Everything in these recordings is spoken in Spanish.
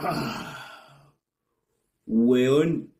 Ah. Weón.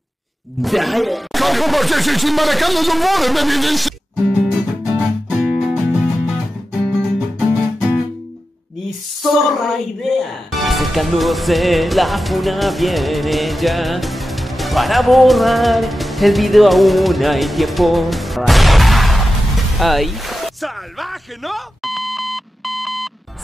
Ni zorra idea. Acercándose la funa viene ya. Para borrar el video aún hay tiempo. Ay. Salvaje, ¿no?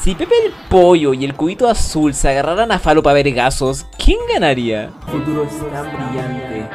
Si Pepe el Pollo y el Cubito Azul se agarraran a falo para vergazos, ¿quién ganaría? El futuro es tan brillante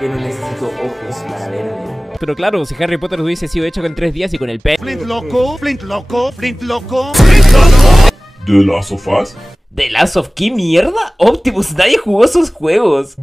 que no necesito ojos para verlo. Pero claro, si Harry Potter hubiese sido hecho en tres días y con el pe... Flint loco, Flint loco, Flint loco, Flint loco. ¿De Last of Us? ¿The Last of qué mierda? Optimus, nadie jugó esos juegos.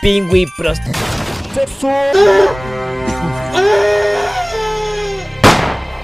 Pingüi prost...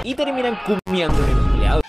Y terminan cumiando el empleado.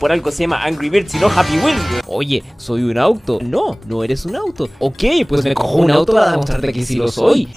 Por algo se llama Angry Birds y no Happy Wheels. Oye, ¿soy un auto? No, no eres un auto. Ok, pues me cojo un auto para demostrarte que sí lo soy.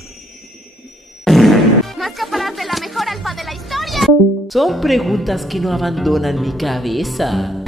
De la mejor alfa de la historia. Son preguntas que no abandonan mi cabeza.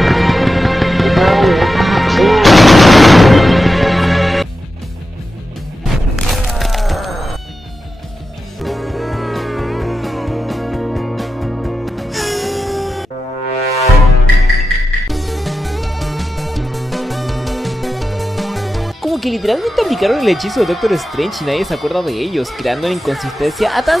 Que literalmente aplicaron el hechizo de Doctor Strange y nadie se acuerda de ellos, creando una inconsistencia a tan...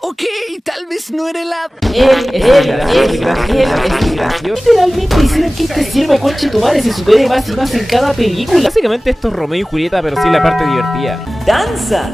Ok, tal vez no era la... Él es él, él, él es gracioso. Literalmente hicieron que este siervo conche tu madre se supere más y más en cada película. Básicamente esto es Romeo y Julieta, pero sin la parte divertida. Danza,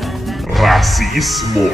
Racismo.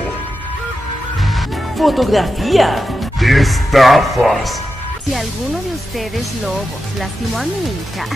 Fotografía, Estafas. Si alguno de ustedes lobos lastimó a mi hija,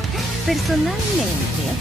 personalmente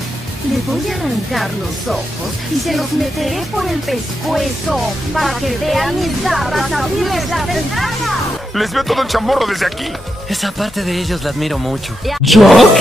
le voy a arrancar los ojos y se los meteré por el pescuezo para que vean mis garras abrirles las entrañas. Les veo todo el chamorro desde aquí. Esa parte de ellos la admiro mucho. Jock.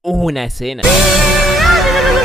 Una escena.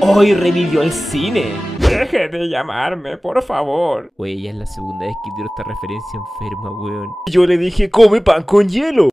hoy revivió el cine. Deje de llamarme, por favor. Güey, ya es la segunda vez que tiro esta referencia enferma, weón. Yo le dije, come pan con hielo.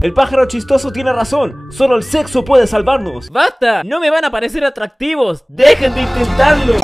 El pájaro chistoso tiene razón. Solo el sexo puede salvarnos. ¡Basta! No me van a parecer atractivos. Dejen de intentarlo.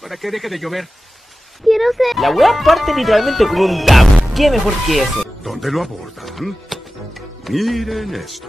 Para que deje de llover. La wea parte literalmente con un dab. ¿Qué mejor que eso? ¿Dónde lo abordan? Miren esto.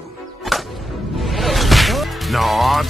No,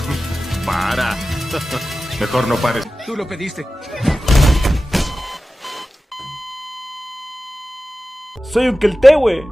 para. Mejor no pares. Tú lo pediste. Soy un queltehue.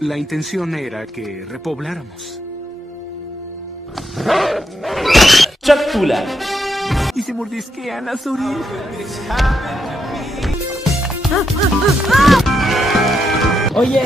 La intención era que repobláramos. Chactula. Y se mordisquean las orillas. Oye,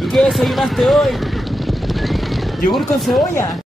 ¿y qué desayunaste hoy? Yogur con cebolla.